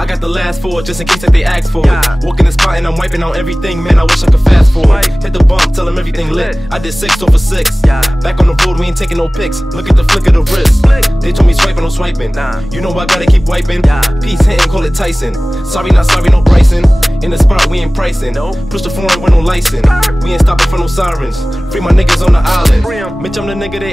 I got the last four just in case that they ask for Yeah. it. Walk in the spot and I'm wiping on everything, man. I wish I could fast forward. Hit the bump, tell them everything lit. I did six over six. Yeah. Back on the road, we ain't taking no pics. Look at the flick of the wrist. Flick. They told me swiping, I'm swiping. Nah. You know I gotta keep wiping. Yeah. Piece hitting, call it Tyson. Sorry, not sorry, no Bryson. In the spot, we ain't pricing. Nope. Push the foreign with no license. We ain't stopping for no sirens. Free my niggas on the island. Bitch, I'm the nigga they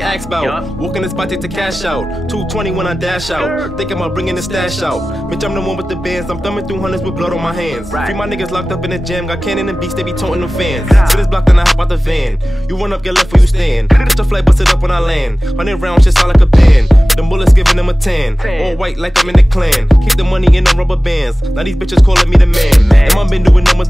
ask about. Yeah. Walk in the spot, take the cash out. 220 when I dash out. Thinking about bringing the stash out. Bitch, I'm the one with the bands. I'm thumbing through hundreds with blood on my hands. Right. Free my niggas locked up in the gym. Got cannon and beats, they be toting them fans. Yeah. This block, then I hop out the van. You run up, get left where you stand. Bitch, the flight busted up when I land. Hundred rounds just sound like a band. The bullets giving them a tan. Tan. All white like I'm in the clan. Keep the money in the rubber bands. Now these bitches calling me the man. Man. And I've been doing numbers,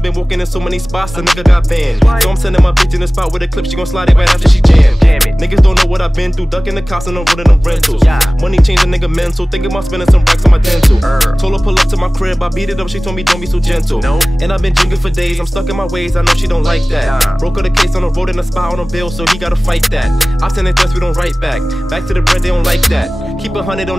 been walking in so many spots, the nigga got banned. So I'm sending my bitch in the spot with a clip, she gon' slide it right after she jam. Jam it. Niggas don't know what I've been through, ducking the cops and I'm running them rentals. Yeah. Money change a nigga mental, thinking about spending some racks on my dental. Er. Told her pull up to my crib, I beat it up, she told me don't be so gentle. No. And I've been drinking for days, I'm stuck in my ways, I know she don't like that. Nah. Broke her the case on the road in a spot on a bill, so he gotta fight that. I send it just we don't write back. Back to the bread, they don't like that. Keep a hundred on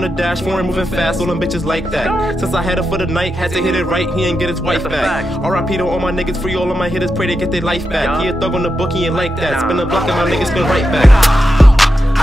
the dash, foreign moving fast, all them bitches like that. Since I had her for the night, had to hit it right, he ain't get his wife back. RIP to all my niggas, free all of my hitters, pray they get their life back. He a thug on the book, he ain't like that. Spin the block and my niggas spin right back.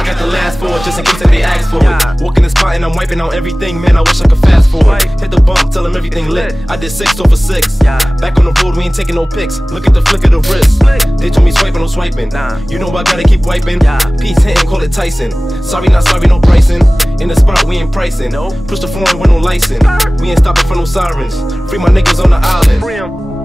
Got the last four just in case they ask for it. Walk in the spot and I'm wiping out everything, man. I wish I could fast forward. Hit the bump, tell them everything lit. I did six over six. Back on the road, we ain't taking no pics. Look at the flick of the wrist. They told me swiping, I'm swiping. You know I gotta keep wiping. Piece hitting, call it Tyson. Sorry, not sorry, no Bryson. In the spot, we ain't pricing. Push the foreign with no license. We ain't stopping for no sirens. Free my niggas on the island.